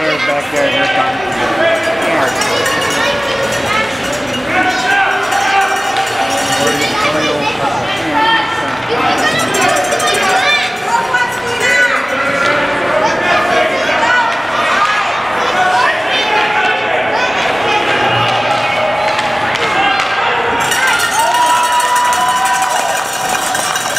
They're back there. They're coming.